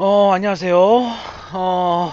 어, 안녕하세요. 어,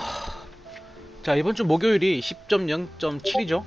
자, 이번 주 목요일이 10.0.7이죠.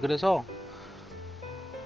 그래서,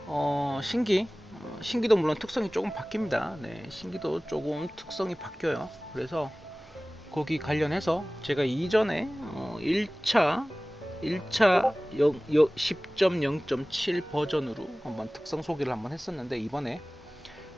어, 신기, 어, 신기도 물론 특성이 조금 바뀝니다. 네, 신기도 조금 특성이 바뀌어요. 그래서, 거기 관련해서 제가 이전에, 어, 1차, 1차 10.0.7 버전으로 한번 특성 소개를 한번 했었는데, 이번에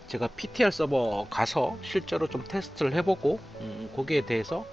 제가 PTR 서버 가서 실제로 좀 테스트를 해보고 음, 거기에 대해서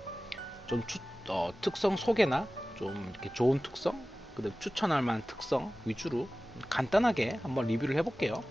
좀 추, 어, 특성 소개나 좀 이렇게 좋은 특성 그다음 추천할 만한 특성 위주로 간단하게 한번 리뷰를 해볼게요.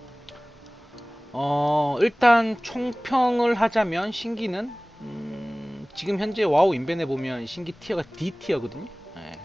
어, 일단 총평을 하자면 신기는 음, 지금 현재 와우 인벤에 보면 신기 tier가 D tier거든요. 예.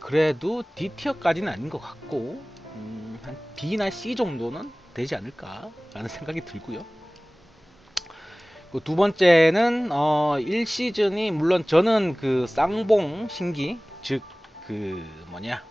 그래도 D tier까지는 아닌 것 같고 음, 한 D나 C 정도는 되지 않을까라는 생각이 들고요. 두 번째는 어 1시즌이 물론 저는 그 쌍봉 신기 즉 그 뭐냐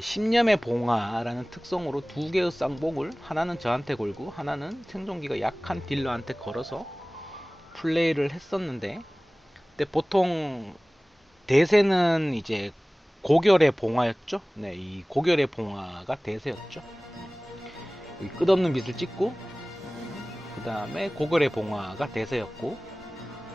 신념의 봉화라는 특성으로 두 개의 쌍봉을 하나는 저한테 걸고 하나는 생존기가 약한 딜러한테 걸어서 플레이를 했었는데 근데 보통 대세는 이제 고결의 봉화였죠. 네, 이 고결의 봉화가 대세였죠. 끝없는 빛을 찍고 그 다음에 고글의 봉화가 대세였고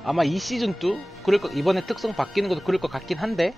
아마 이 시즌도 그럴 것 이번에 특성 바뀌는 것도 그럴 것 같긴 한데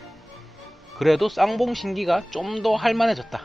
그래도 쌍봉 신기가 좀 더 할만해졌다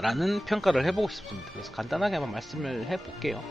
라는 평가를 해보고 싶습니다. 그래서 간단하게 한번 말씀을 해볼게요.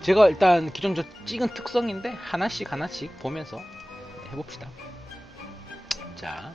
제가 일단 기존 저 찍은 특성인데 하나씩 하나씩 보면서 해봅시다. 자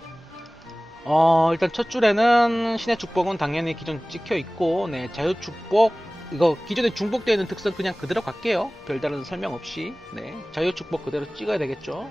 어, 일단 첫 줄에는 신의 축복은 당연히 기존 찍혀 있고, 네, 자유 축복, 이거 기존에 중복되어 있는 특성 그냥 그대로 갈게요. 별다른 설명 없이. 네, 자유 축복 그대로 찍어야 되겠죠.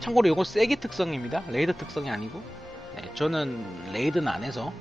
참고로 이건 쐐기 특성입니다. raid 특성이 아니고. 네, 저는 raid는 안 해서,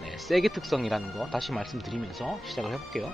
네, 쐐기 특성이라는 거 다시 말씀드리면서 시작을 해볼게요.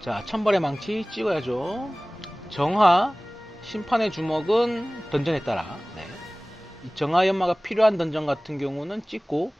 자, 천벌의 망치 찍어야죠. 정화, 심판의 주먹은 던전에 따라, 네, 정화 연마가 필요한 던전 같은 경우는 찍고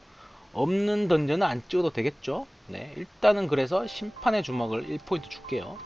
없는 던전은 안 찍어도 되겠죠? 네 일단은 그래서 심판의 주먹을 1포인트 줄게요.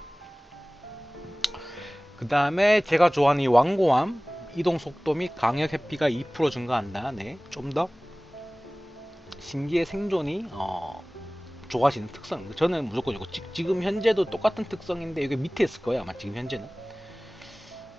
그 다음에 제가 좋아하는 이 왕고함 이동 속도 및 강력 회피가 2% 증가한다. 네좀 더 신기의 생존이 어, 좋아지는 특성. 저는 무조건 이거 지 금 현재도 똑같은 특성인데 이게 밑에 있을 거예요 아마 지금 현재는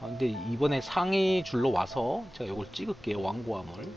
아, 근데 이번에 상위 줄로 와서 제가 이걸 찍을게요 왕고함을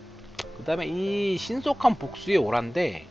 그 다음에 이 신속한 복수의 오란데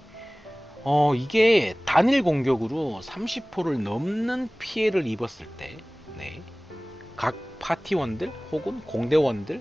어 이게 단일 공격으로 30%를 넘는 피해를 입었을 때 네. 각 파티원들 혹은 공대원들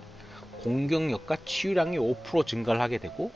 공격력과 치유량이 5% 증가를 하게 되고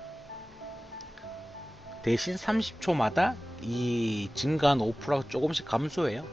대신 30초마다 이 증가한 5%가 조금씩 감소해요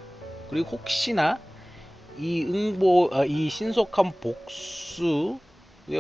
그리고 혹시나 이 응보 어, 이 신속한 복수의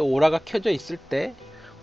오라가 켜져 있을 때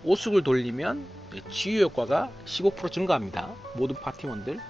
오숙을 돌리면 치유 효과가 15% 증가합니다. 모든 파티원들.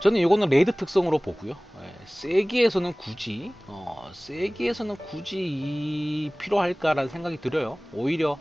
저는 이거는 raid 특성으로 보고요. 예, 쐐기에서는 굳이 어, 쐐기에서는 굳이 필요할까라는 생각이 들어요. 오히려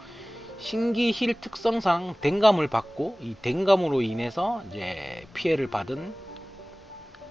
신기 heal 특성상 뎀감을 받고 이 뎀감으로 인해서 이제 피해를 받은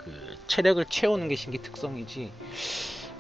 그 체력을 채우는 게 신기 특성이지.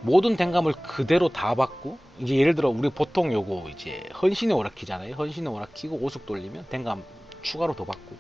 모든 뎀감을 그대로 다 받고 이제 예를 들어 우리 보통 요거 이제 헌신의 오라 키잖아요. 헌신의 오라 키고 오숙 돌리면 뎀감 추가로 더 받고.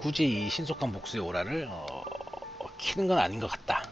굳이 이 신속한 복수의 오라를 어, 키는 건 아닌 것 같다.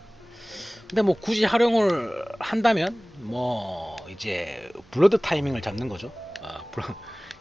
근데 뭐 굳이 활용을 한다면 뭐 이제 blood 타이밍을 잡는 거죠. 어,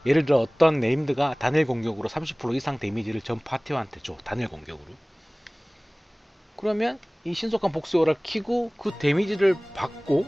예를 들어 어떤 named가 단일 공격으로 30% 이상 데미지를 전 파티원한테 줘. 단일 공격으로 그러면 이 신속한 복수 오라를 키고 그 데미지를 받고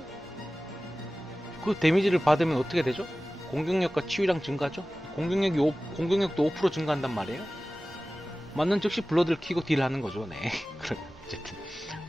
그 데미지를 받으면 어떻게 되죠? 공격력과 치유량 증가죠? 공격력이 5, 공격력도 5% 증가한단 말이에요. 맞는 즉시 blood를 키고 deal을 하는 거죠. 네. 그럼 어쨌든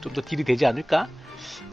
좀 더 deal이 되지 않을까?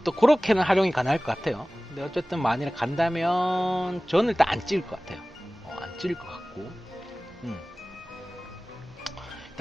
또 그렇게는 활용이 가능할 것 같아요. 근데 어쨌든 만약에 간다면 저는 일단 안 찍을 것 같아요. 어, 안 찍을 것 같고. 음.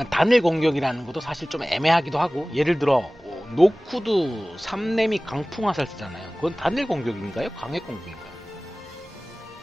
단일 공격이라는 것도 사실 좀 애매하기도 하고 예를 들어 노쿠도 3렘이 강풍 화살 쓰잖아요 그건 단일 공격인가요? 강액 공격인가요?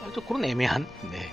아, 좀 그런 애매한 네.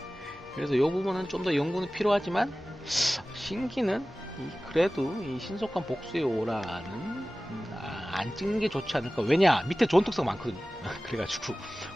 그래서 이 부분은 좀 더 연구는 필요하지만 신기는 이 그래도 이 신속한 복수의 오라는 음, 아, 안 찍는 게 좋지 않을까 왜냐 밑에 좋은 특성 많거든요 그래가지고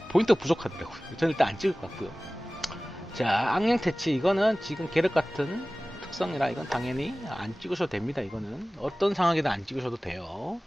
포인트가 부족하더라고요 저는 일단 안 찍을 것 같고요 자 악령 퇴치 이거는 지금 계륵 같은 특성이라 이건 당연히 안 찍으셔도 됩니다 이거는. 어떤 상황이든 안 찍으셔도 돼요.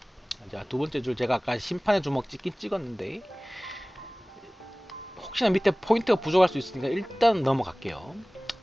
자 두 번째 줄 제가 아까 심판의 주먹 찍긴 찍었는데 혹시나 밑에 포인트가 부족할 수 있으니까 일단 넘어갈게요.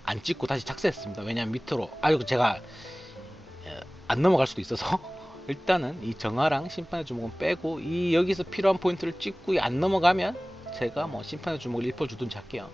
안 찍고 다시 착세했습니다. 왜냐면 밑으로 아이고 제가 에, 안 넘어갈 수도 있어서. 일단은 이 정화랑 심판의 주먹은 빼고 이 여기서 필요한 포인트를 찍고 라인 넘어가면 제가 뭐 심판의 주먹을 1% 주든지 할게요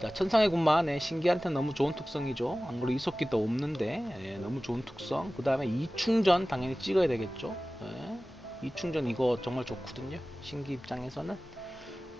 자 천상의 군마 네 신기한테 너무 좋은 특성이죠. 안 그래도 이속기도 없는데 예, 너무 좋은 특성. 그 다음에 이충전 당연히 찍어야 되겠죠. 예, 이충전 이거 정말 좋거든요. 신기 입장에서는.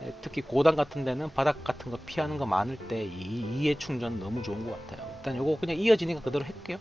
예, 특히 고단 같은 데는 바닥 같은 거 피하는 거 많을 때 이, 이의 충전 너무 좋은 것 같아요. 일단 요거 그냥 이어지니까 그대로 할게요.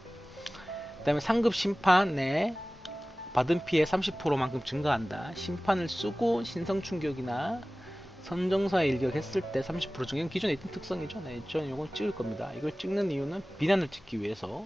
그 다음에 상급 심판 네. 받은 피해 30%만큼 증가한다. 심판을 쓰고 신성 충격이나 선정사에 일격 했을 때 30% 증가 기존에 있던 특성이죠. 네, 저는 이걸 찍을 겁니다. 이걸 찍는 이유는 비난을 찍기 위해서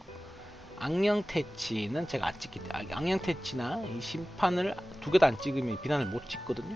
악령 퇴치는 제가 안 찍기 때문에 악령 퇴치나 이 심판을 두 개 다 안 찍으면 비난을 못 찍거든요.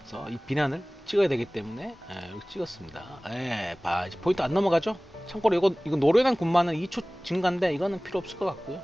그래서 이 비난을 찍어야 되기 때문에 예, 찍었습니다. 예, 봐 포인트 안 넘어가죠? 참고로 이거 이거 노련한 군마는 2초 증가인데 이거는 필요 없을 것 같고요.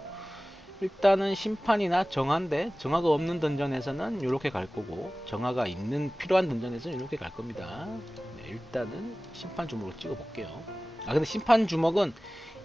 일단은 심판이나 정화인데 정화가 없는 던전에서는 이렇게 갈 거고 정화가 있는 필요한 던전에서는 이렇게 갈 겁니다. 네, 일단은 심판 주먹으로 찍어 볼게요. 아 근데 심판 주먹은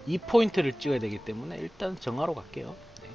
이 포인트를 찍어야 되기 때문에 일단 정화로 갈게요. 네.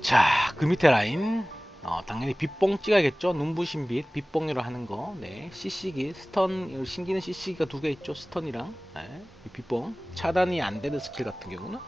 자, 그 밑에 라인 어, 당연히 빛봉 찍어야겠죠. 눈부신 빛, 빛봉으로 하는 거. 네, CC기, stun, 신기는 CC기가 두 개 있죠. stun이랑 네, 이 빛봉. 차단이 안 되는 스킬 같은 경우는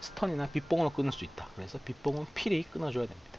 stun이나 빛봉으로 끊을 수 있다. 그래서 빛봉은 필히 끊어줘야 됩니다.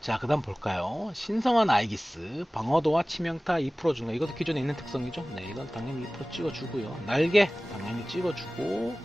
자, 그 다음 볼까요? 신성한 아이기스, 방어도와 치명타 2% 증가. 이것도 기존에 있는 특성이죠. 네, 이건 당연히 2% 찍어주고요. 날개, 당연히 찍어주고,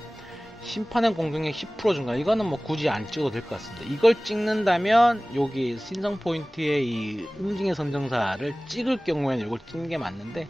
심판의 공격력 10% 증가. 이거는 뭐 굳이 안 찍어도 될 것 같습니다. 이걸 찍는다면, 여기 신성 포인트에 이 응징의 성전사를 찍을 경우에는 이걸 찍는 게 맞는데,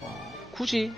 어, 굳이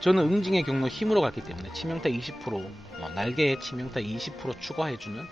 저는 응징의 경로 힘으로 갔기 때문에 치명타 20%, 어, 날개에 치명타 20% 추가해주는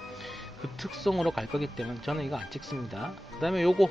그 특성으로 갈 거기 때문에 저는 이거 안 찍습니다. 그 다음에 요거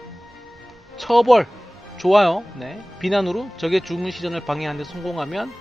처벌 좋아요. 네 비난으로 적의 주문 시전을 방해하는데 성공하면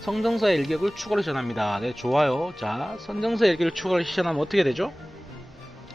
성정사의 일격을 추가로 시전합니다. 네 좋아요. 자 선정사의 일격을 추가로 시전하면 어떻게 되죠?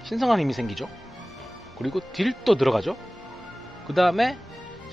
신성한 힘이 생기죠. 그리고 딜도 들어가죠. 그 다음에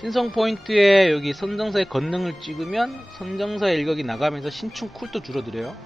신성 포인트에 여기 선정사의 건능을 찍으면 선정사의 일격이 나가면서 신충 쿨도 줄어들어요.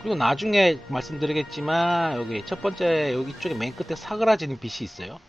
그리고 나중에 말씀드리겠지만 여기 첫 번째 여기 쪽에 맨 끝에 사그라지는 빛이 있어요.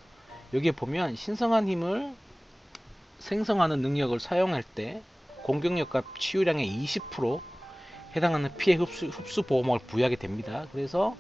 여기에 보면 신성한 힘을 생성하는 능력을 사용할 때 공격력과 치유량의 20% 해당하는 피해 흡수, 흡수 보호막을 부여하게 됩니다. 그래서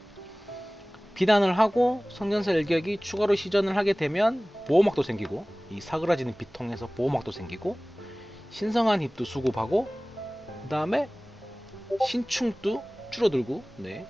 비난을 하고 성전사 일격이 추가로 시전을 하게 되면 보호막도 생기고 이 사그라지는 빛 통해서 보호막도 생기고 신성한 힘도 수급하고 그 다음에 신충도 줄어들고 네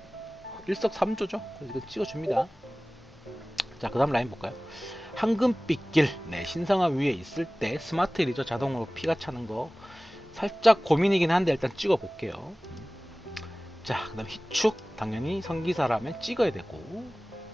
일석삼조죠. 그래서 이거 찍어줍니다. 자 그 다음 라인 볼까요? 황금빛길. 네 신성화 위에 있을 때 smart regen 자동으로 피가 차는 거 살짝 고민이긴 한데 일단 찍어 볼게요. 자 그 다음 희축. 당연히 성기사라면 찍어야 되고.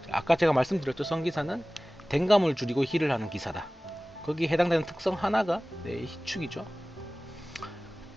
자, 아까 제가 말씀드렸죠. 성기사는 댕감을 줄이고 힐을 하는 기사다. 거기에 해당되는 특성 하나가 네 희축이죠.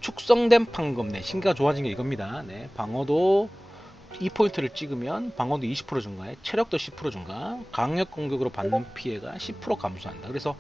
축성된 판금. 네 신기가 좋아진 게 이겁니다. 네 방어도 2포인트를 찍으면 방어도 20% 증가해 체력도 10% 증가 강력 공격으로 받는 피해가 10% 감소한다. 그래서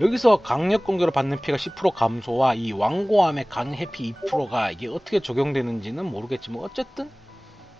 여기서 강력 공격으로 받는 피해가 10% 감소와 이 왕고함의 강 해피 2%가 이게 어떻게 적용되는지는 모르겠지만 어쨌든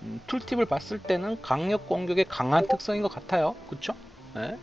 음, 툴팁을 봤을 때는 강력 공격의 강한 특성인 것 같아요 그쵸? 네.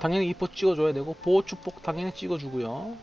당연히 2포 찍어줘야 되고 보호 축복 당연히 찍어주고요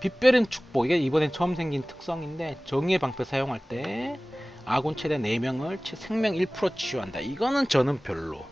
빛별인 축복 이게 이번엔 처음 생긴 특성인데 정의의 방패 사용할 때 아군 최대 4명을 생명 1% 치유한다 이거는 저는 별로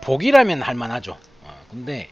복이라면 할만하죠 어, 근데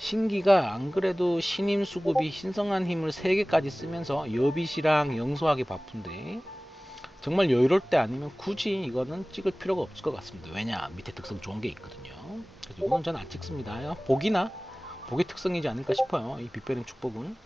신기가 안 그래도 신임 수급이 신성한 힘을 3개까지 쓰면서 여빗이랑 영소하기 바쁜데 정말 여유로울 때 아니면 굳이 이거는 찍을 필요가 없을 것 같습니다. 왜냐 밑에 특성 좋은 게 있거든요. 그래서 이건 저는 안 찍습니다. 복이나? 복의 특성이지 않을까 싶어요 이 빛별인 축복은.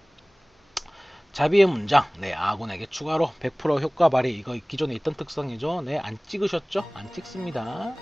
자비의 문장, 네, 아군에게 추가로 100% 효과 발휘, 이거 기존에 있던 특성이죠. 네, 안 찍으셨죠? 안 찍습니다.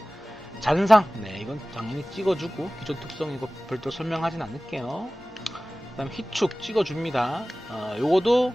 잔상, 네, 이건 당연히 찍어주고, 기존 특성이고 별도 설명하진 않을게요. 그 다음 희축 찍어줍니다. 어, 요거도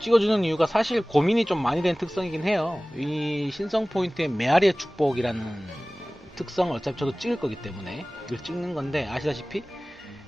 찍어주는 이유가 사실 고민이 좀 많이 된 특성이긴 해요. 이 신성 포인트의 메아리의 축복이라는 특성을 어차피 저도 찍을 거기 때문에 이걸 찍는 건데 아시다시피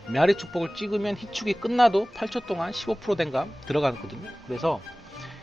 메아리 축복을 찍으면 희축이 끝나도 8초 동안 15% 뎀감 들어가거든요. 그래서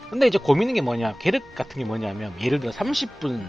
근데 이제 고민인 게 뭐냐 계륵 같은 게 뭐냐면 예를 들어 30분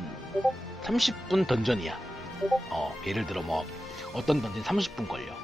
30분 던전이야. 어 예를 들어 뭐 어떤 던전 30분 걸려.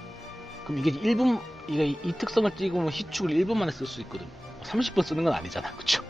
그럼 이게 1분 이게 이 특성을 찍으면 희축을 1분 만에 쓸 수 있거든요. 30분 쓰는 건 아니잖아, 그쵸?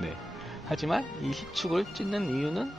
네. 하지만 이 희축을 찍는 이유는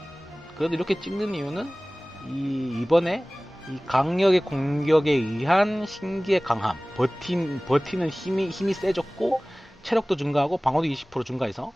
그래도 이렇게 찍는 이유는 이 이번에 이 강력의 공격에 의한 신기의 강함, 버틴 버티는 힘이 힘이 세졌고 체력도 증가하고 방어도 20% 증가해서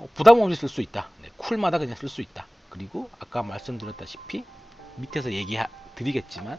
어, 부담 없이 쓸 수 있다. 네, 쿨마다 그냥 쓸 수 있다. 그리고 아까 말씀드렸다시피 밑에서 얘기 드리겠지만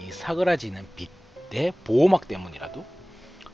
이 사그라지는 빛의 보호막 때문이라도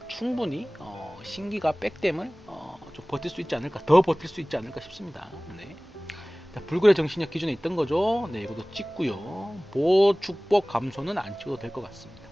충분히 어, 신기가 백댐을 어, 좀 버틸 수 있지 않을까 더 버틸 수 있지 않을까 싶습니다 네. 자, 불굴의 정신력 기준에 있던 거죠 네 이것도 찍고요 보호 축복 감소는 안 찍어도 될 것 같습니다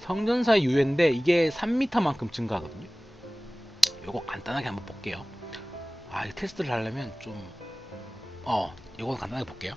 성전사 유해인데 이게 3m만큼 증가하거든요 요거 간단하게 한번 볼게요 아 이거 테스트를 하려면 좀어 요거 간단하게 볼게요.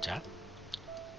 자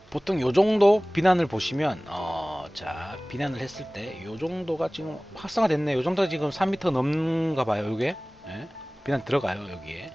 보통 요 정도 비난을 보시면 어, 자 비난을 했을 때 요 정도가 지금 활성화 됐네. 요 정도가 지금 3m 넘는가 봐요 요게. 예? 비난 들어가요 여기에.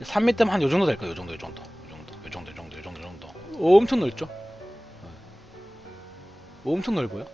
3m면 한 요 정도 될 거예요? 요 정도 요 정도. 요 정도 요 정도 요 정도 요 정도 요 정도. 엄청 넓죠? 어. 엄청 넓어요?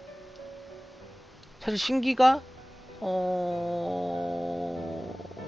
사실 신기가 어...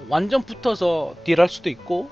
완전 붙어서 딜할 수도 있고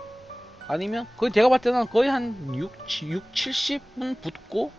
아니면 거의 제가 봤을 때는 거의 한 6, 6 70은 붙고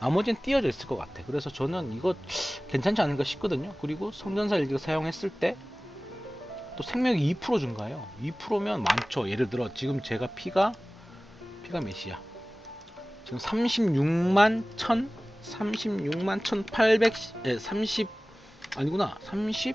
나머지는 띄어져 있을 것 같아. 그래서 저는 이거 괜찮지 않을까 싶거든요. 그리고 성전사 일기를 사용했을 때 또 생명이 2% 증가해요. 2%면 많죠. 예를 들어 지금 제가 피가 피가 몇이야? 지금 36만 1000 36만 1800 예, 30 아니구나. 30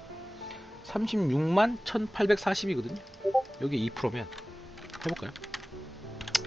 36만 1840이거든요. 여기 2%면 해볼까요?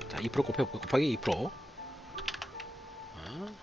자, 2% 곱해볼까요? 곱하기 2%. 어,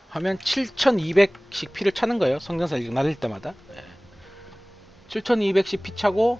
하면 7200씩 피를 차는 거예요. 성전사 날릴 때마다. 네. 7200씩 피 차고,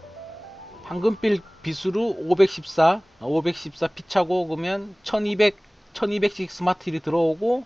황금빛 빛으로 514, 514 피 차고, 그러면 1200, 1200씩 smart heal이 들어오고,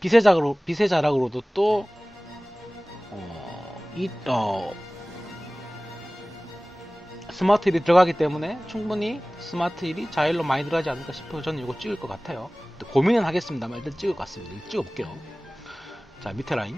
빛의 자락으로, 빛의 자락으로도 또, 어, 이, 어, smart heal이 들어가기 때문에 충분히 smart heal이 자힐로 많이 들어가지 않을까 싶어서 저는 이거 찍을 것 같아요. 고민은 하겠습니다만 일단 찍을 것 같습니다. 찍어볼게요. 자 밑에 라인.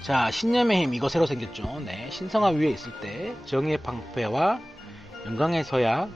자 신념의 힘 이거 새로 생겼죠. 네 신성화 위에 있을 때 정의의 방패와 영광의 서약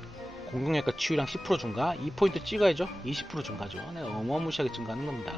공격력과 치유량 10% 증가 2포인트 찍어야죠. 20% 증가죠. 네 어마무시하게 증가하는 겁니다.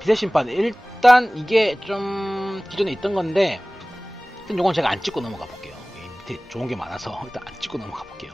빛의 심판 일단 이게 좀 기존에 있던 건데 일단 요건 제가 안 찍고 넘어가 볼게요. 밑에 좋은 게 많아서 일단 안 찍고 넘어가 볼게요.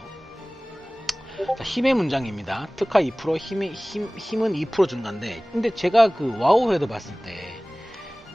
자, 힘의 문장입니다. 특화 2% 힘이, 힘, 힘은 2% 증가인데 근데 제가 그 Wowhead 봤을 때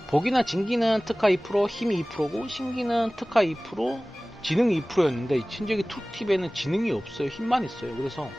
보기나 진기는 특화 2% 힘이 2%고 신기는 특화 2% 지능이 2%였는데 친적이 투팁에는 지능이 없어요. 힘만 있어요. 그래서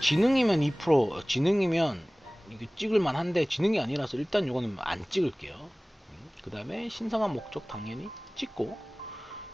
지능이면 2% 지능이면 이게 찍을만 한데 지능이 아니라서 일단 이거는 안 찍을게요. 그 다음에 신성한 목적 당연히 찍고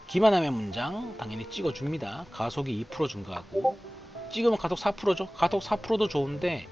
기만함의 문장 당연히 찍어줍니다. 가속이 2% 증가하고 찍으면 가속 4%죠. 가속 4%도 좋은데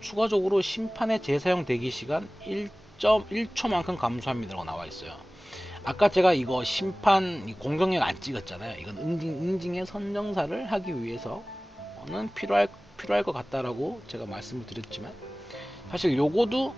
추가적으로 심판의 재사용 대기 시간 1.1초만큼 감소합니다라고 나와 있어요. 아까 제가 이거 심판 공격력 안 찍었잖아요. 이건 응징, 응징의 선정사를 하기 위해서는 필요할 필요할 것 같다라고 제가 말씀을 드렸지만 사실 요거도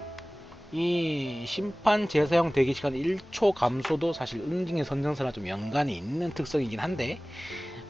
이 심판 재사용 대기 시간 1초 감소도 사실 응징의 선정사랑 좀 연관이 있는 특성이긴 한데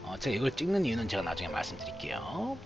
어, 제가 이걸 찍는 이유는 제가 나중에 말씀드릴게요.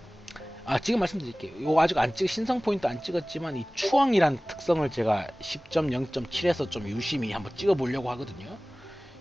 아 지금 말씀드릴게요. 이거 아직 안 찍, 신성 포인트 안 찍었지만 이 추앙이란 특성을 제가 10.0.7에서 좀 유심히 한번 찍어보려고 하거든요.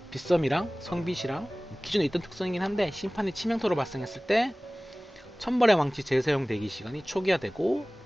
빛섬이랑 성빛이랑 기존에 있던 특성이긴 한데 심판이 치명타로 발생했을 때 천벌의 망치 재사용 대기 시간이 초기화되고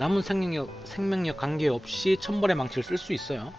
남은 생명력, 생명력 관계없이 천벌의 망치를 쓸 수 있어요.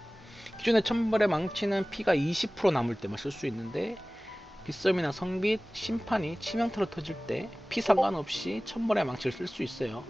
기존의 천벌의 망치는 피가 20% 남을 때만 쓸 수 있는데 빛섬이나 성빛, 심판이 치명타로 터질 때 피 상관없이 천벌의 망치를 쓸 수 있어요.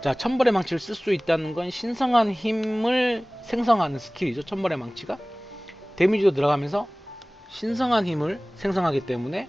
자, 천벌의 망치를 쓸 수 있다는 건 신성한 힘을 생성하는 skill이죠. 천벌의 망치가 데미지도 들어가면서 신성한 힘을 생성하기 때문에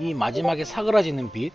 이 마지막에 사그라지는 빛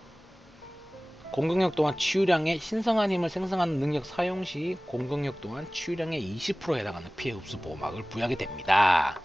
공격력 또한 치유량의 신성한 힘을 생성하는 능력 사용 시 공격력 또한 치유량의 20%에 해당하는 피해 흡수 보호막을 부여하게 됩니다.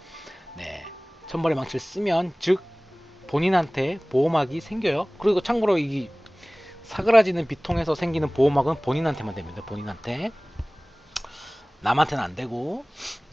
네. 천벌의 망치를 쓰면 즉 본인한테 보호막이 생겨요. 그리고 참고로 이 사그라지는 비통에서 생기는 보호막은 본인한테만 됩니다. 본인한테 남한테는 안 되고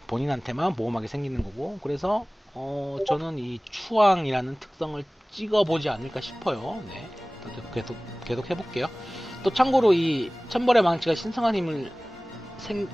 본인한테만 보호막이 생기는 거고 그래서 어, 저는 이 추앙이라는 특성을 찍어보지 않을까 싶어요. 네. 계속 계속 해볼게요. 또 참고로 이 천벌의 망치가 신성한 힘을 생,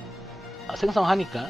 아, 생성하니까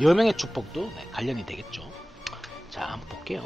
여명의 축복도 네, 관련이 되겠죠. 자, 한번 볼게요.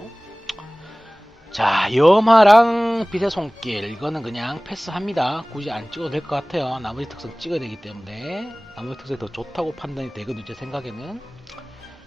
자, 염화랑 빛의 손길. 이거는 그냥 패스합니다. 굳이 안 찍어도 될 것 같아요. 나머지 특성 찍어야 되기 때문에. 나머지 특성이 더 좋다고 판단이 되거든요. 제 생각에는.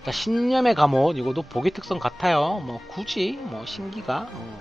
자, 신념의 감옷. 이것도 보기 특성 같아요. 뭐, 굳이, 뭐, 신기가, 어,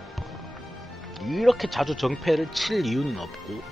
이렇게 자주 정패를 칠 이유는 없고,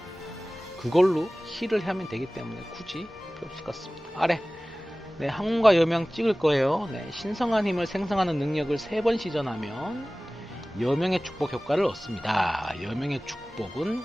그걸로 힐을 하면 되기 때문에 굳이 필요 없을 것 같습니다. 아래. 네, 항문과 여명 찍을 거예요. 네, 신성한 힘을 생성하는 능력을 세번 시전하면 여명의 축복 효과를 얻습니다. 여명의 축복은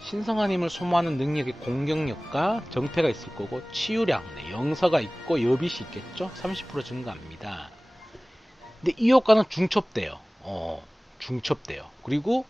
신성한 힘을 소모하는 능력의 공격력과 정패가 있을 거고 치유량, 네, 영서가 있고 여빗이 있겠죠. 30% 증가합니다. 근데 이 효과는 중첩돼요. 어, 중첩돼요. 그리고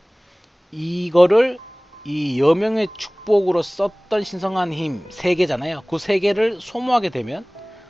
이거를 이 여명의 축복으로 썼던 신성한 힘 3개잖아요. 그 3개를 소모하게 되면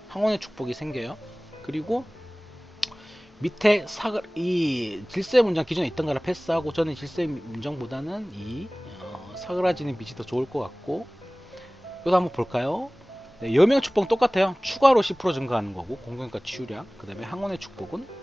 항원의 축복이 생겨요. 그리고 밑에 사글 이 질세 문장 기존에 있던 거라 패스하고 저는 질세 문장보다는 이 어, 사그라지는 빛이 더 좋을 것 같고 이것도 한번 볼까요? 네, 여명 축복은 똑같아요. 추가로 10% 증가하는 거고 공격과 치유량 그 다음에 항원의 축복은 음,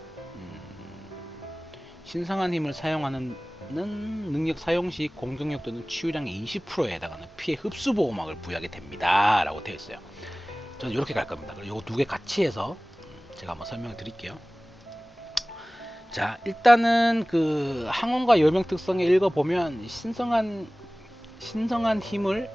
신성한 힘을 사용하는 능력 사용 시 공격력 또는 치유량의 20%에 해당하는 피해 흡수 보호막을 부여하게 됩니다. 라고 되어 있어요. 저는 이렇게 갈 겁니다. 그리고 두개 같이 해서 음, 제가 한번 설명을 드릴게요. 자 일단은 그 황혼과 여명 특성에 읽어보면 신성한 신성한 힘을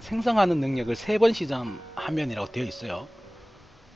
생성하는 능력을 세 번 시전하면이라고 되어 있어요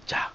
자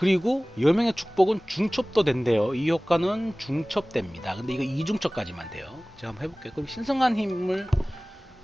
그리고 여명의 축복은 중첩도 된대요. 이 효과는 중첩됩니다. 근데 이거 이중첩까지만 돼요. 제가 한번 해볼게요. 그럼 신성한 힘을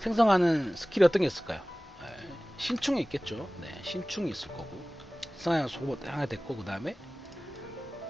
생성하는 skill이 어떤 게 있을까요? 네, 신충이 있겠죠. 네 신충이 있을 거고 신성한 소보 하나 됐고 그 다음에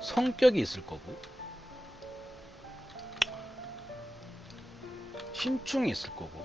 성격이 있을 거고 신충이 있을 거고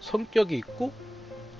성격이 있고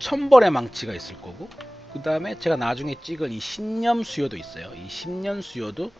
천벌의 망치가 있을 거고 그 다음에 제가 나중에 찍을 이 신념 수요도 있어요 이 신념 수요도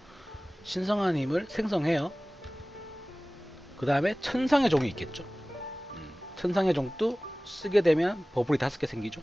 신성한 힘을 생성해요 그 다음에 천상의 종이 있겠죠 음, 천상의 종도 쓰게 되면 버블이 다섯 개 생기죠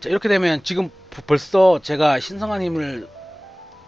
자 이렇게 되면 지금 벌써 제가 신성한 힘을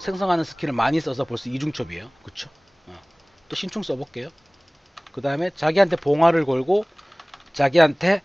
생성하는 skill을 많이 써서 벌써 이중첩이에요. 그쵸? 어. 또 신충 써볼게요. 그 다음에 자기한테 봉화를 걸고 자기한테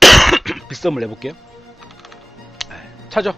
빛섬을 내볼게요. 차죠? 어.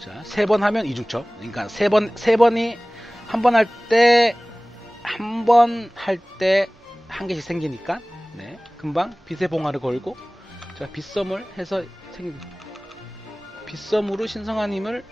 자, 세 번 하면 이중첩. 그러니까 세 번, 세 번이 한 번 할 때, 한 번 할 때 한 개씩 생기니까, 네. 금방 빛의 봉화를 걸고, 자, 빗썸을 해서 생긴, 빗썸으로 신성한 힘을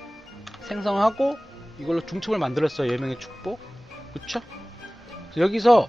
생성하고 이걸로 중첩을 만들었어요. 예명의 축복. 그쵸? 여기서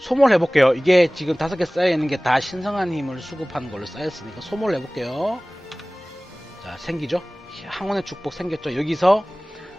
소모를 해볼게요. 이게 지금 다섯 개 쌓여있는 게 다 신성한 힘을 수급하는 걸로 쌓였으니까 소모를 해볼게요. 자, 생기죠? 항원의 축복 생겼죠? 여기서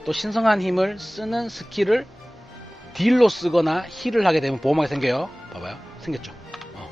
또 신성한 힘을 쓰는 skill을 deal로 쓰거나 heal을 하게 되면 보호막이 생겨요. 봐봐요. 생겼죠? 어.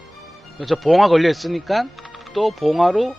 그래서 봉화 걸려있으니까 또 봉화로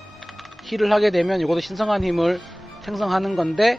heal을 하게 되면 이것도 신성한 힘을 생성하는 건데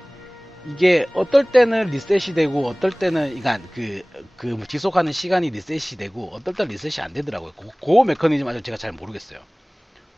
이게 어떨 때는 리셋이 되고 어떨 때는 그러니까 그, 그 지속하는 시간이 리셋이 되고 어떨 때는 리셋이 안 되더라고요. 그, 그 메커니즘 아직 제가 잘 모르겠어요.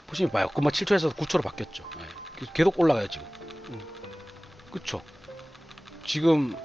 보시면 봐요. 금방 7초에서 9초로 바뀌었죠. 네. 계속 올라가요 지금. 음. 그쵸? 지금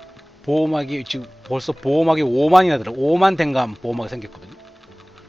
보호막이 지금 벌써 보호막이 5만이나 들어 5만 된감 보호막이 생겼거든요.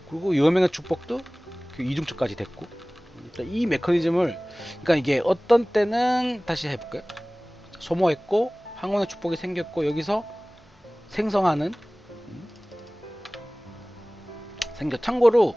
그리고 여명의 축복도 그 이중초까지 됐고 자, 이 메커니즘을 그러니까 이게 어떤 때는 다시 해볼까요? 소모했고 항원의 축복이 생겼고 여기서 생성하는 음, 생겨. 참고로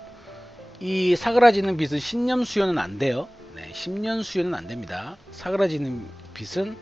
이 사그라지는 빛은 신념 수요는 안 돼요. 네, 10년 수요는 안 됩니다. 사그라지는 빛은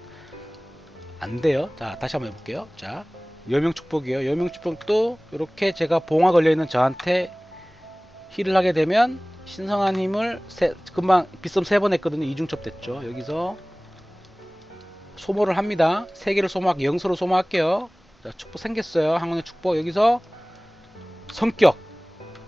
안 돼요. 자, 다시 한번 해볼게요. 자, 여명 축복이에요. 여명 축복도 이렇게 제가 봉화 걸려 있는 저한테 힐을 하게 되면 신성한 힘을 세, 금방 빗썸 세 번 했거든요. 이중첩 됐죠. 여기서 소모를 합니다. 세 개를 소모할게요. 영서로 소모할게요. 자, 축복 생겼어요. 항문의 축복. 여기서 성격,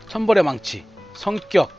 천벌의 망치, 성격,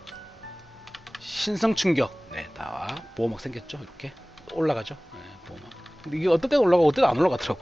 신성 충격. 네, 다 보호막 생겼죠. 이렇게 올라가죠. 네, 보호막. 근데 이게 때 올라가고 어떨 때안 올라가더라고.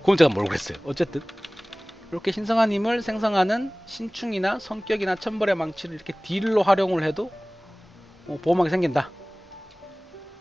그건 제가 모르겠어요. 어쨌든 이렇게 신성한 힘을 생성하는 신충이나 성격이나 천벌의 망치를 이렇게 딜로 활용을 해도 어, 보호막이 생긴다.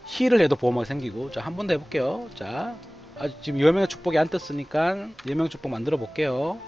힐을 해도 보호막이 생기고 자 한 번 더 해볼게요. 자 아직 지금 여명의 축복이 안 떴으니까 여명 축복 만들어 볼게요.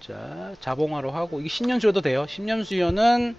자 자봉화로 하고 이게 신년수여도 돼요. 신년수여는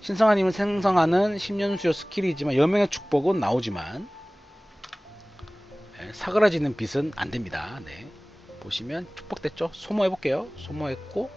신성한 힘을 생성하는 신년수여 스킬이지만 여명의 축복은 나오지만 네, 사그라지는 빛은 안 됩니다. 네. 보시면 축복됐죠? 소모해 볼게요. 소모했고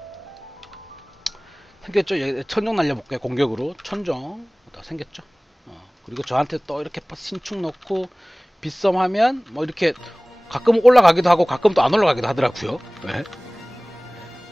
생겼죠? 예, 천정 날려볼게요. 공격으로 천정 또 생겼죠? 어, 그리고 저한테 또 이렇게 신축 넣고 빗썸하면 뭐 이렇게 가끔 올라가기도 하고 가끔 또 안 올라가기도 하더라고요. 네.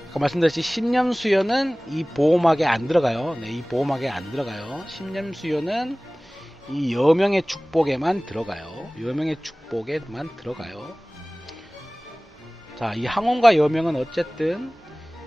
아까 말씀드렸듯이 신념 수여는 이 보호막에 안 들어가요. 네, 이 보호막에 안 들어가요. 신념 수여는 이 여명의 축복에만 들어가요. 여명의 축복에만 들어가요. 자, 이 황혼과 여명은 어쨌든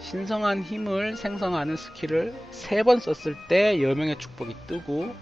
신성한 힘을 생성하는 skill을 세 번 썼을 때 여명의 축복이 뜨고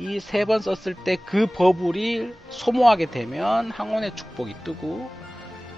이 세 번 썼을 때 그 bubble이 소모하게 되면 황혼의 축복이 뜨고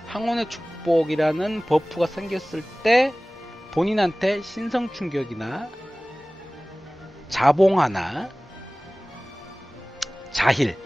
황혼의 축복이라는 buff가 생겼을 때 본인한테 신성 충격이나 자봉하나 자힐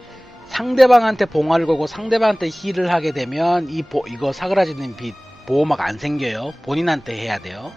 상대방한테 봉화를 걸고 상대방한테 heal을 하게 되면 이 보, 이거 사그라지는 빛 보호막 안 생겨요. 본인한테 해야 돼요.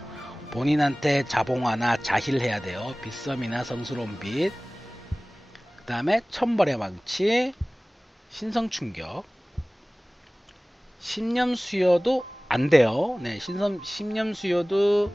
본인한테 자봉화나 자힐 해야 돼요. 빛섬이나 성스러운 빛. 그 다음에 천벌의 망치, 신성 충격, 신념 수여도 안 돼요. 네, 신성 신념 수여도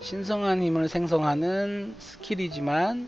신성한 힘을 생성하는 skill이지만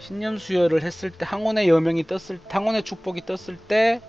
신념 수여를 했을 때 황혼의 여명이 떴을 황혼의 축복이 떴을 때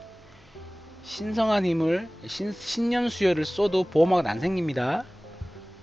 신성한 힘을 신, 신념 수여를 써도 보호막은 안 생깁니다.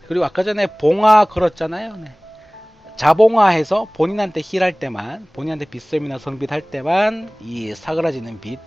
그리고 아까 전에 봉화 걸었잖아요. 네. 자봉화해서 본인한테 heal할 때만 본인한테 빛섬이나 성빛 할 때만 이 사그라지는 빛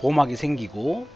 보호막이 생기고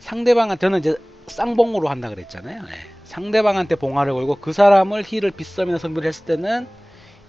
상대방한테는 이제 쌍봉으로 한다 그랬잖아요. 네. 상대방한테 봉화를 걸고 그 사람을 heal을 빛섬이나 성빛 했을 때는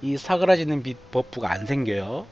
이 사그라지는 빛 buff가 안 생겨요.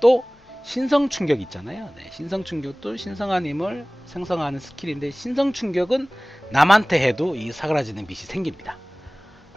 또 신성 충격 있잖아요. 네, 신성 충격도 신성한 힘을 생성하는 skill인데 신성 충격은 남한테 해도 이 사그라지는 빛이 생깁니다.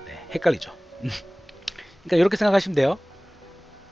네, 헷갈리죠. 그러니까 이렇게 생각하시면 돼요.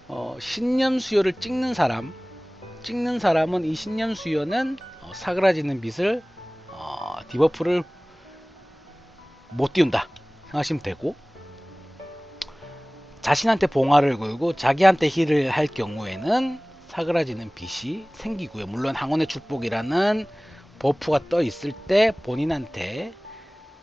어, 신념 수여를 찍는 사람, 찍는 사람은 이 신념 수여는 어, 사그라지는 빛을 어, debuff를 못 띄운다 생각하시면 되고 자신한테 봉화를 걸고 자기한테 heal을 할 경우에는 사그라지는 빛이 생기고요. 물론 황혼의 축복이라는 buff가 떠 있을 때 본인한테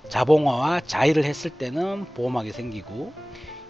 자봉화와 자힐을 했을 때는 보호막이 생기고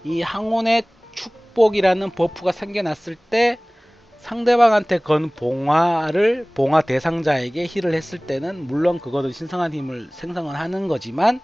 이 황혼의 축복이라는 buff가 생겨났을 때 상대방한테 건 봉화를 봉화 대상자에게 heal을 했을 때는 물론 그거는 신성한 힘을 생성을 하는 거지만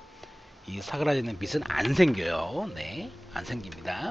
이 사그라지는 빛은 안 생겨요. 네. 안 생깁니다.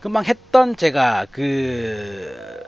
금방 했던 제가 그,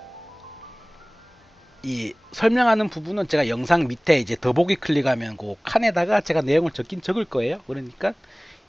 이 설명하는 부분은 제가 영상 밑에 이제 더보기 클릭하면 그 칸에다가 제가 내용을 적긴 적을 거예요. 그러니까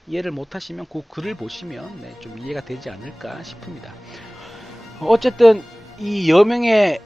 이해를 못 하시면 그 글을 보시면 네, 좀 이해가 되지 않을까 싶습니다. 어쨌든 이 여명의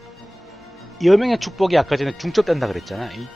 여명의 축복이 아까 전에 중첩된다 그랬잖아. 이, 이,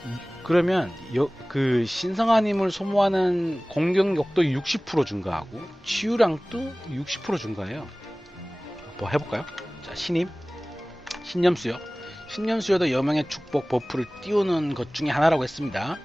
그러면 여, 그 신성한힘을 소모하는 공격력도 60% 증가하고 치유량도 60% 증가해요. 뭐 해볼까요? 자 신임 신념 수여. 신념 수여도 여명의 축복 buff를 띄우는 것 중에 하나라고 했습니다.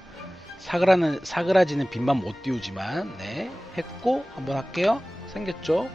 사그라는 사그라지는 빛만 못 띄우지만 네 했고 한번 할게요. 생겼죠?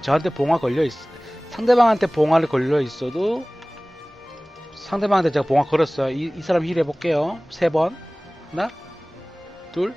저한테 봉화 걸려 있 상대방한테 봉화를 걸려 있어도 상대방한테 제가 봉화 걸었어요. 이, 이 사람 heal 해볼게요. 세 번. 하나, 둘,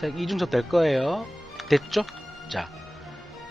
셋. 이중첩 될 거예요. 됐죠? 자.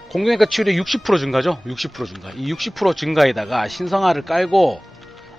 공격력과 치유력 60% 증가죠? 60% 증가. 이 60% 증가에다가 신성화를 깔고,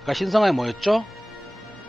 아까 신성화에 뭐였죠?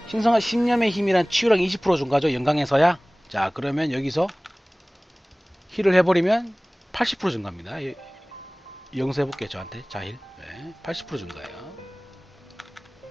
신성화 신념의 힘이란 치유력 20% 증가죠? 영광에서야. 자, 그러면 여기서 힐을 해버리면 80% 증가입니다. 예, 영서 해볼게요, 저한테. 자힐. 네, 80% 증가예요.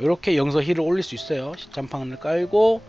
이렇게 영서 힐을 올릴 수 있어요. 잠판을 깔고,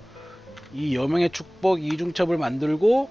이 여명의 축복 이중첩을 만들고,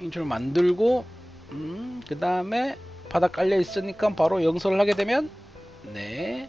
인출을 만들고, 음, 그 다음에 바닥 깔려 있으니까 바로 영서를 하게 되면, 네,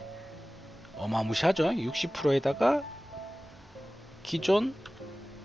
어마무시하죠. 60%에다가 기존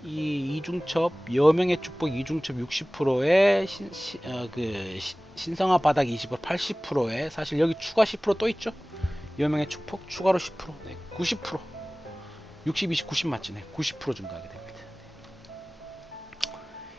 이 이중첩 여명의 축복 이중첩 60%에 신, 시- 어, 그 시- 신성화 바닥 20% 80%에 사실 여기 추가 10%또 있죠. 여명의 축복 추가로 10% 네, 90% 60 20 90 맞지 네, 90% 증가하게 됩니다.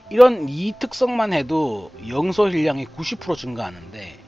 이런 이 특성만 해도 영소 힐량이 90% 증가하는데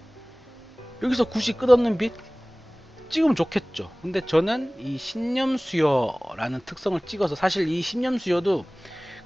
여기서 굳이 끝없는 빛 찍으면 좋겠죠. 근데 저는 이 신념 수요라는 특성을 찍어서 사실 이 신념 수요도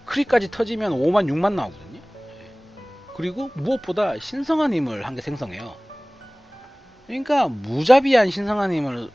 크리까지 터지면 5만 6만 나오거든요. 그리고 무엇보다 신성한 힘을 한 개 생성해요. 그러니까 무자비한 신성한 힘을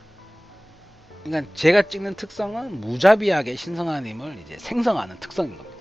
그러니까 제가 찍는 특성은 무자비하게 신성한 힘을 이제 생성하는 특성인 겁니다.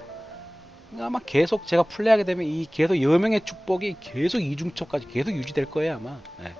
그러니까 아마 계속 제가 플레이하게 되면 이 계속 여명의 축복이 계속 이중첩까지 계속 유지될 거예요 아마. 예.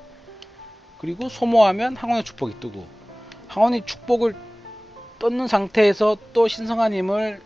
그리고 소모하면 항원의 축복이 뜨고 항원의 축복을 떴는 상태에서 또 신성한 힘을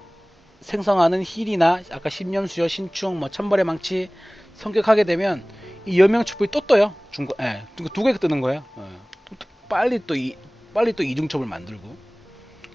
생성하는 힐이나 아까 신념수여 신충 뭐 천벌의 망치 성격하게 되면 이 여명 축복이 또 떠요 중간 예, 두 개가 뜨는 거예요 예. 또 빨리 또 이, 빨리 또 이중첩을 만들고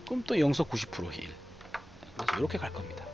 그럼 또 영서 90%힐 그래서 이렇게 갈 겁니다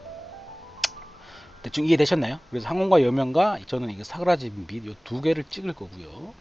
대충 이해되셨나요? 그래서 항원과 여명과 저는 이거 사그라진 빛이두 개를 찍을 거고요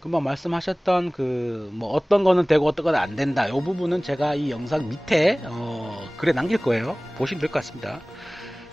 금방 말씀하셨던 그 뭐 어떤 거는 되고 어떤 거는 안 된다. 이 부분은 제가 이 영상 밑에 어, 글에 남길 거예요. 보시면 될 것 같습니다.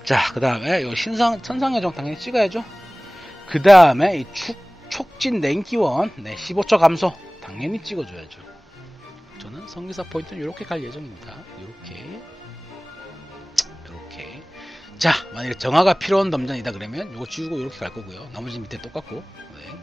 자, 그 다음에 요 신상 천상 여정 당연히 찍어야죠. 그 다음에 이 축, 촉진 냉기원 네, 15초 감소 당연히 찍어줘야죠. 저는 성기사 포인트는 이렇게 갈 예정입니다. 이렇게 이렇게 자 만약에 정화가 필요한 덤전이다 그러면 이거 지우고 이렇게 갈 거고요. 나머지 밑에 똑같고 네.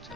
자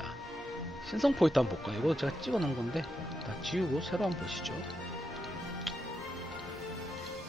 신성 포인트 한번 볼까요? 이거 제가 찍어 놓은 건데 다 지우고 새로 한번 보시죠.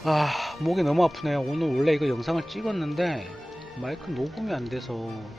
아 목이 너무 아프네요. 오늘 원래 이거 영상을 찍었는데 마이크 녹음이 안 돼서 음,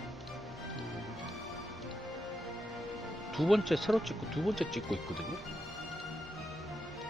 두 번째 새로 찍고 두 번째 찍고 있거든요.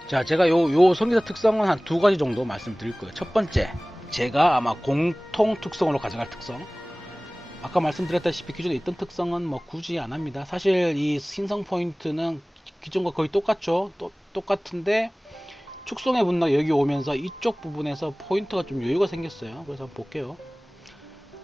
자 제가 요, 요 성기사 특성은 한 두 가지 정도 말씀드릴 거예요. 첫 번째 제가 아마 공통 특성으로 가져갈 특성 아까 말씀드렸다시피 기존에 있던 특성은 뭐 굳이 안 합니다. 사실 이 신성 포인트는 기존과 거의 똑같죠. 또, 똑같은데 축성의 분노 여기 오면서 이쪽 부분에서 포인트가 좀 여유가 생겼어요. 그래서 한번 볼게요.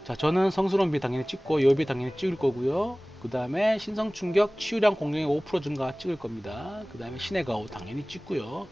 자, 저는 성스러운 비 당연히 찍고 여비 당연히 찍을 거고요. 그 다음에 신성 충격 치유량 공격의 5% 증가 찍을 겁니다. 그 다음에 신의 가오 당연히 찍고요.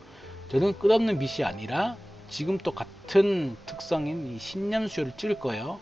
저는 끝없는 빛이 아니라 지금 또 같은 특성인 이 신년 수요를 찍을 거예요.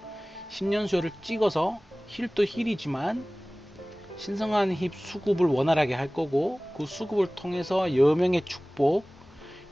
10년 수요를 찍어서 힐도 힐이지만 신성한 힙 수급을 원활하게 할 거고 그 수급을 통해서 여명의 축복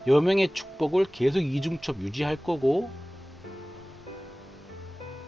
여명의 축복을 계속 이중첩 유지할 거고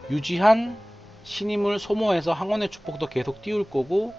유지한 신임을 소모해서 황혼의 축복도 계속 띄울 거고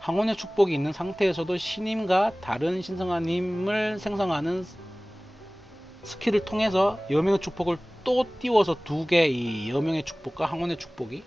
황혼의 축복이 있는 상태에서도 신임과 다른 신성한 힘을 생성하는 스킬을 통해서 여명의 축복을 또 띄워서 두 개 이 여명의 축복과 황혼의 축복이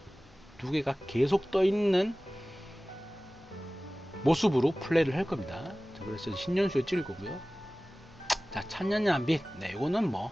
두 개가 계속 떠 있는 모습으로 플레이를 할 겁니다. 자, 그래서 신념 수여 찍을 거고요. 자, 찬년야빛. 네, 이거는 뭐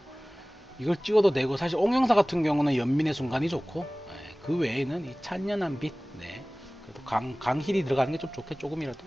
이걸 찍어도 되고 사실 옹영사 같은 경우는 연민의 순간이 좋고 네, 그 외에는 이 찬년한빛. 네, 그래도 강 강힐이 들어가는 게 좀 좋게 조금이라도.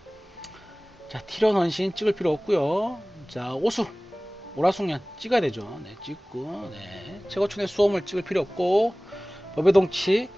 자, 티런 헌신 찍을 필요 없고요. 자, 오수. 오라숙련 찍어야 되죠. 네, 찍고, 네. 최고춘의 수험을 찍을 필요 없고, 법의 동치.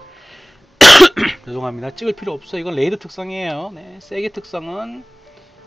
죄송합니다. 찍을 필요 없어. 이건 레이드 특성이에요. 네, 세게 특성은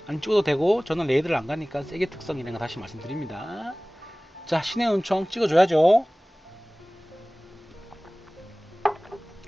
안 찍어도 되고, 저는 레이드를 안 가니까 세게 특성이라는 거 다시 말씀드립니다. 자, 신의 은총 찍어줘야죠.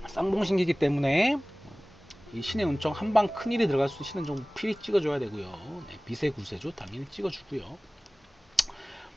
쌍봉신기기 때문에 이 신의 은총 한 방 큰일이 들어갈 수 신의 은총 필히 찍어줘야 되고요. 네, 빛의 구세주 당연히 찍어주고요.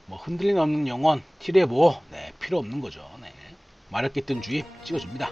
뭐 흔들림 없는 영혼 티레보 네, 필요 없는 거죠. 네. 마렵게 뜬 주입 찍어줍니다.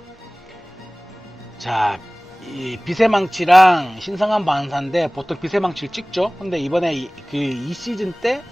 자, 이 빛의 망치랑 신성한 반사인데 보통 빛의 망치를 찍죠. 근데 이번에 이, 그, 이 시즌 때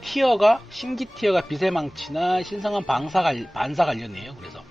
tier가 신기 tier가 빛의 망치나 신성한 반사 관, 반사 관련이에요. 그래서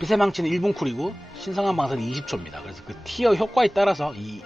빛의 망치는 1분 cool이고 신성한 반사는 20초입니다. 그래서 그 tier 효과에 따라서 이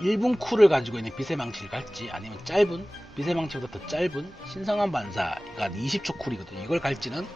1분 cool을 가지고 있는 빛의 망치를 갈지 아니면 짧은 빛의 망치보다 더 짧은 신성한 반사가 20초 cool이거든요. 이걸 갈지는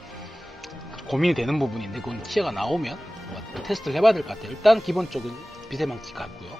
고민이 되는 부분인데 그건 tier가 나오면 뭐 테스트를 해봐야 될 것 같아요. 일단 기본적인 빛의 망치 갔고요.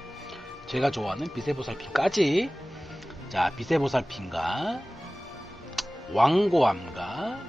제가 좋아하는 빛의 보살핌까지 자 빛의 보살핌과 완고함과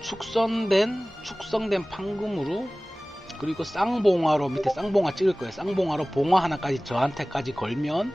축선된 축성된 판금으로 그리고 쌍봉화로 밑에 쌍봉화 찍을 거예요. 쌍봉화로 봉화 하나까지 저한테까지 걸면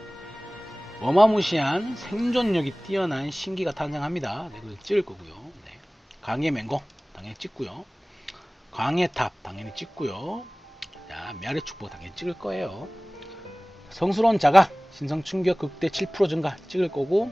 어마무시한 생존력이 뛰어난 신기가 탄생합니다. 네, 그래서 찍을 거고요. 네. 광휘의 맹공 당연히 찍고요. 광의 탑 당연히 찍고요. 자, 미아래 축복 당연히 찍을 거예요. 성스러운 자가 신성 충격 극대 7% 증가 찍을 거고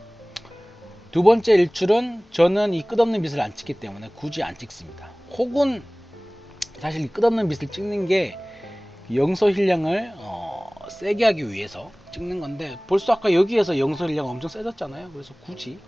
두 번째 일출은 저는 이 끝없는 빛을 안 찍기 때문에 굳이 안 찍습니다. 혹은 사실 이 끝없는 빛을 찍는 게 영서 힐량을 어, 세게 하기 위해서 찍는 건데 벌써 아까 여기에서 영서 힐량 엄청 세졌잖아요. 그래서 굳이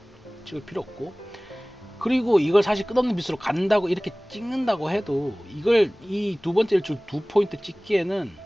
찍을 필요 없고 그리고 이걸 사실 끝없는 빛으로 간다고 이렇게 찍는다고 해도 이걸 이 두 번째 일출 두 포인트 찍기에는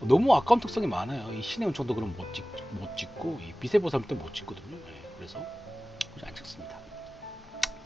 너무 아까운 특성이 많아요. 이 신의 은총도 그럼 못, 찍, 못 찍고 이 빛의 보살 때못 찍거든요. 네, 그래서 안 찍습니다.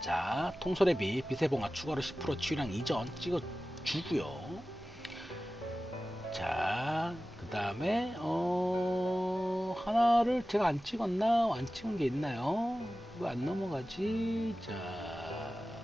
자, 통솔의 빛, 빛의 봉화 추가로 10% 치유량 이전 찍어주고요. 자, 그 다음에 어 하나를 제가 안 찍었나? 안 찍은 게 있나요? 왜 안 넘어가지? 자,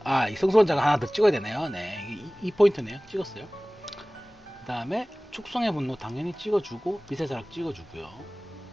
아, 이 성소원자가 하나 더 찍어야 되네요. 네, 이, 이 포인트네요. 찍었어요. 그 다음에 축성의 분노 당연히 찍어주고 빛의 사락 찍어주고요.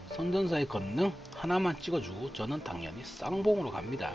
선전사의 건능 하나만 찍어주고 저는 당연히 쌍봉으로 갑니다.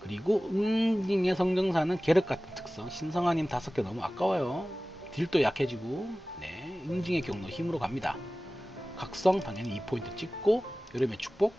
그리고 응징의 성정사는 계륵 같은 특성 신성하님 다섯 개 너무 아까워요. 딜도 약해지고 네 응징의 경로 힘으로 갑니다. 각성 당연히 2포인트 찍고 여름의 축복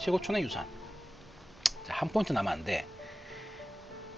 최고촌의 유산 자, 한 포인트 남았는데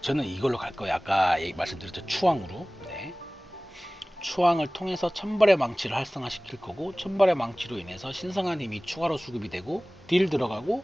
저는 이걸로 갈 거예요. 아까 말씀드렸죠. 추왕으로. 네. 추왕을 통해서 천벌의 망치를 활성화시킬 거고 천벌의 망치로 인해서 신성한 힘이 추가로 수급이 되고 딜 들어가고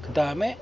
그 다음에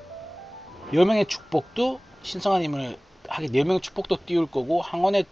여명의 축복도 신성한 힘을 하게 여명의 축복도 띄울 거고 항원의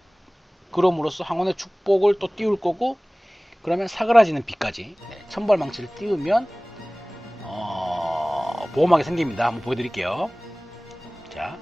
그럼으로써 항원의 축복을 또 띄울 거고 그러면 사그라지는 빛까지 네, 천벌 망치를 띄우면 어, 보험하게 생깁니다. 한번 보여드릴게요. 자,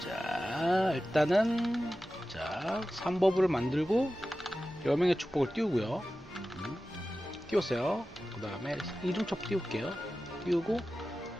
자 일단은 자 3버블을 만들고 여명의 축복을 띄우고요. 음, 띄웠어요. 그 다음에 이중첩 띄울게요. 띄우고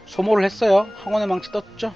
소모를 했어요. 항원의 망치 떴죠.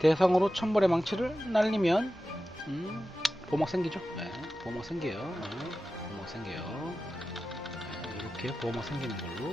대상으로 천벌의 망치를 날리면 음, 보막 생기죠. 네, 보막 생겨요. 네, 보막 생겨요. 네, 이렇게 보막 생기는 걸로.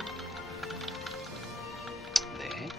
네.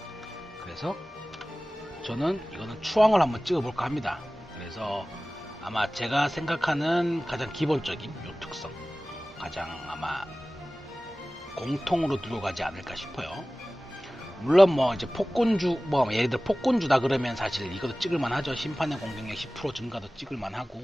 그래서 저는 이거는 추앙을 한번 찍어볼까 합니다. 그래서 아마 제가 생각하는 가장 기본적인 요 특성, 가장 아마 공통으로 들어가지 않을까 싶어요. 물론 뭐 이제 폭군주 뭐 예를 들어 폭군주다 그러면 사실 이것도 찍을만 하죠. 심판의 공격력 10% 증가도 찍을만 하고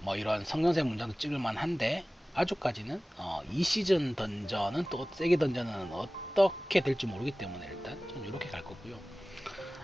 뭐 이런 성전세 문장도 찍을만 한데 아직까지는 어, 이 시즌 던전은 또 세계 던전은 어떻게 될지 모르기 때문에 일단 좀 이렇게 갈 거고요.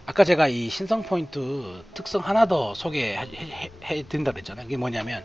아까 제가 이 신성 포인트 특성 하나 더 소개해 드린다 그랬잖아요. 그게 뭐냐면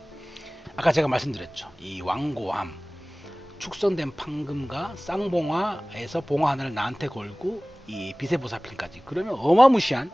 아까 제가 말씀드렸죠. 이 왕고함 축선된 판금과 쌍봉화에서 봉화 하나를 나한테 걸고 이 빛의 보살필까지 그러면 어마무시한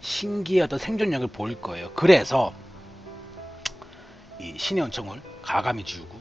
신기의 어떤 생존력을 보일 거예요. 그래서 이 신의 원청을 가감히 지우고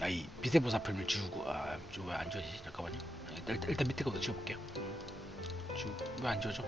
아, 이 빛의 보살필을 지우고 아, 왜안 지워지지? 잠깐만요. 일단, 일단 밑에 거부터 지워볼게요. 왜안 지워져?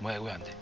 뭐야 왜 안 돼?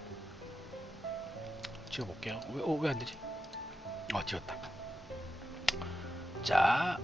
지워볼게요. 왜, 어, 왜 안 되지? 어 지웠다. 자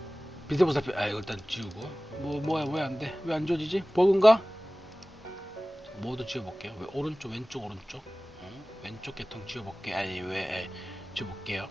보살필 아 이거 일단 지우고 뭐 뭐야 왜 안 돼? 왜 안 지워지지? 버그인가? 모두 지워볼게요. 왜 오른쪽 왼쪽 오른쪽 어? 왼쪽 계통 지워볼게. 아니 왜 에, 지워볼게요.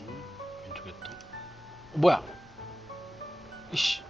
음, 왼쪽 계통. 어, 뭐야? 이씨.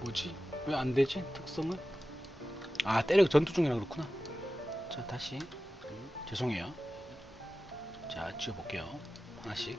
뭐지? 왜 안 되지? 특성은? 아 때려 전투 중이라 그렇구나. 자 다시. 음, 죄송해요. 자 지워볼게요. 하나씩.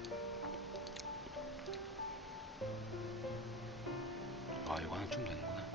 아 이거 하나 좀 되는구나.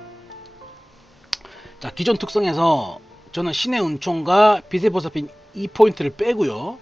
자 기존 특성에서 저는 신의 은총과 빛의 보살핀 이 포인트를 빼고요.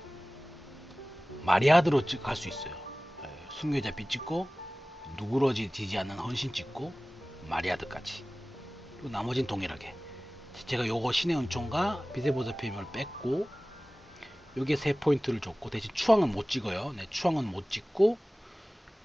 마리아드로 갈 수 있어요. 예, 순교자 빛 찍고 누그러지지 않는 헌신 찍고 마리아드까지. 그리고 나머지는 동일하게. 제가 요거 신의 은총과 보살핌을 뺐고 여기에 세 포인트를 줬고 대신 추앙은 못 찍어요. 네, 추앙은 못 찍고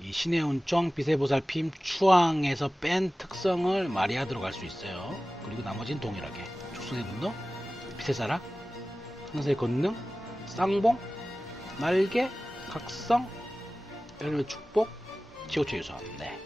이 신의 운정, 빛의 보살핌, 추앙에서 뺀 특성을 마리아드로 갈수 있어요. 그리고 나머지는 동일하게 축성의 분노, 빛의 사락, 천사의 권능, 쌍봉, 날개, 각성, 열매 축복, 지오체 유선. 네.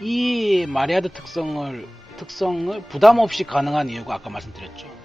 이 마리아드 특성을 특성을 부담 없이 가능한 이유가 아까 말씀드렸죠.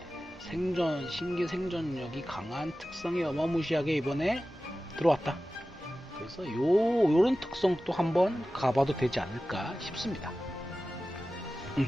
생존 신기 생존력이 강한 특성이 어마무시하게 이번에 들어왔다. 그래서 요 요런 특성도 한번 가봐도 되지 않을까 싶습니다. 음.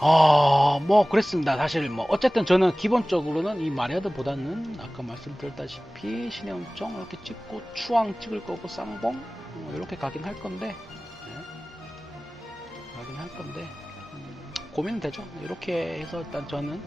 아, 뭐 그랬습니다. 사실 뭐 어쨌든 저는 기본적으로는 이 마리아드보다는 아까 말씀드렸다시피 신의 운정 이렇게 찍고 추앙 찍을 거고 쌍봉 어, 이렇게 가긴 할 건데 네. 가긴 할 건데 음, 고민은 되죠. 이렇게 해서 일단 저는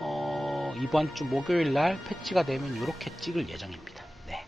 어, 이번 주 목요일 날 패치가 되면 이렇게 찍을 예정입니다. 네.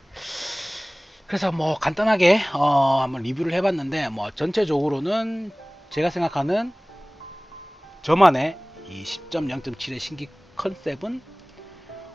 그래서 뭐 간단하게 어, 한번 리뷰를 해봤는데 뭐 전체적으로는 제가 생각하는 저만의 이 10.0.7의 신기 concept은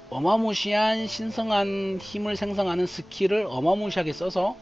어마무시한 신성한 힘을 생성하는 스킬을 어마무시하게 써서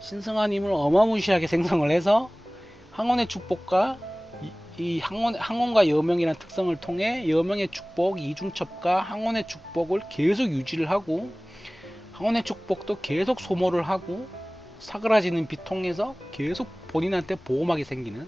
신성한 힘을 어마무시하게 생성을 해서 황혼의 축복과 이, 이 항원, 항원과 여명이라는 특성을 통해 여명의 축복, 이중첩과 항원의 축복을 계속 유지를 하고 항원의 축복도 계속 소모를 하고 사그라지는 빛 통해서 계속 본인한테 보호막이 생기는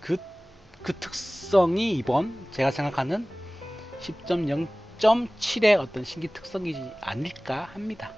그, 그 특성이 이번 제가 생각하는 10.0.7의 어떤 신기 특성이지 아닐까 합니다.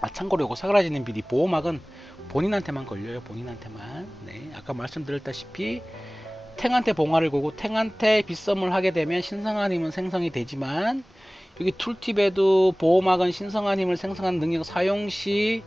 아, 참고로 이거 사그라지는 빛이 보호막은 본인한테만 걸려요. 본인한테만. 네, 아까 말씀드렸다시피 탱한테 봉화를 걸고 탱한테 빗썸을 하게 되면 신성한 힘은 생성이 되지만 여기 툴팁에도 보호막은 신성한 힘을 생성하는 능력 사용 시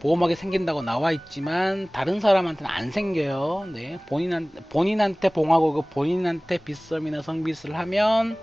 보호막이 생긴다고 나와 있지만 다른 사람한테는 안 생겨요. 네, 본인한, 본인한테 봉하고 본인한테 빗썸이나 성빗을 하면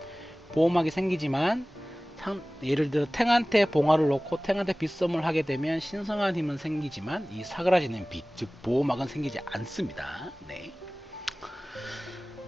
보호막이 생기지만 상, 예를 들어 탱한테 봉화를 놓고 탱한테 빗썸을 하게 되면 신성한 힘은 생기지만 이 사그라지는 빛, 즉 보호막은 생기지 않습니다. 네.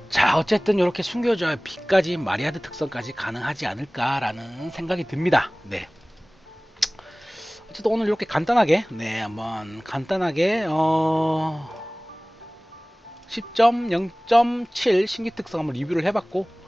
자 어쨌든 이렇게 숨겨져야 빛까지 마리아드 특성까지 가능하지 않을까라는 생각이 듭니다. 네. 어쨌든 오늘 이렇게 간단하게 네 한번 간단하게 어 10.0.7 신기 특성 한번 리뷰를 해봤고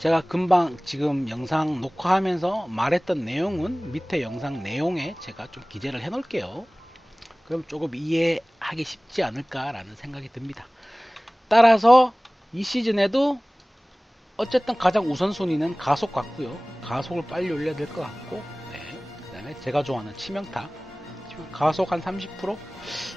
제가 금방 지금 영상 녹화하면서 말했던 내용은 밑에 영상 내용에 제가 좀 기재를 해 놓을게요. 그럼 조금 이해하기 쉽지 않을까 라는 생각이 듭니다. 따라서 이 시즌에도 어쨌든 가장 우선순위는 가속 같고요. 가속을 빨리 올려야 될 것 같고 네. 그 다음에 제가 좋아하는 치명타. 가속 한 30%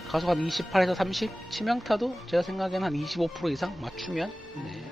가속 한 28에서 30 치명타도 제가 생각에는 한 25% 이상 맞추면 네.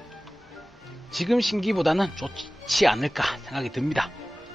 지금 신기보다는 좋지 않을까 생각이 듭니다.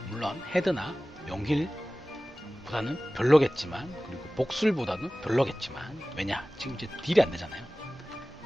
물론 헤드나 용길보다는 별로겠지만 그리고 복술보다는 별로겠지만 왜냐? 지금 이제 딜이 안 되잖아요.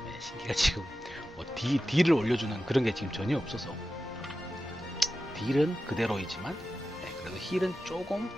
네, 신기가 지금 뭐 디, 딜을 올려주는 그런 게 지금 전혀 없어서. 딜은 그대로이지만 네, 그래도 힐은 조금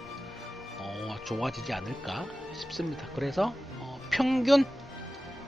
어, 좋아지지 않을까 싶습니다. 그래서 어, 평균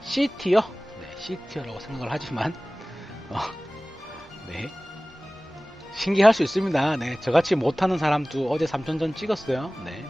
C티어, 네, C티어라고 생각을 하지만 어, 네 신기할 수 있습니다. 네, 저같이 못하는 사람도 어제 3천점 찍었어요. 네.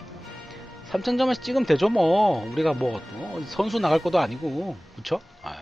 3천점에서 찍으면 되죠 뭐 우리가 뭐 어, 선수 나갈 것도 아니고 그쵸? 아,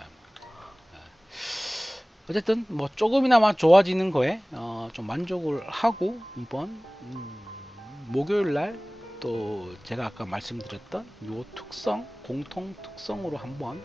어쨌든 뭐 조금이나마 좋아지는 거에 어, 좀 만족을 하고 이번 음, 목요일 날 또 제가 아까 말씀드렸던 요 특성 공통 특성으로 한번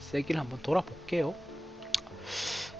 세기를 한번 돌아볼게요.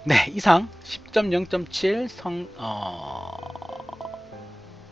네, 이상 10.0.7 성, 어,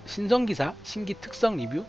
신성기사 신기 특성 리뷰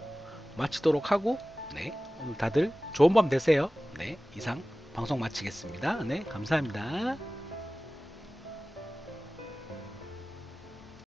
마치도록 하고, 네, 오늘 다들 좋은 밤 되세요. 네, 이상 방송 마치겠습니다. 네, 감사합니다.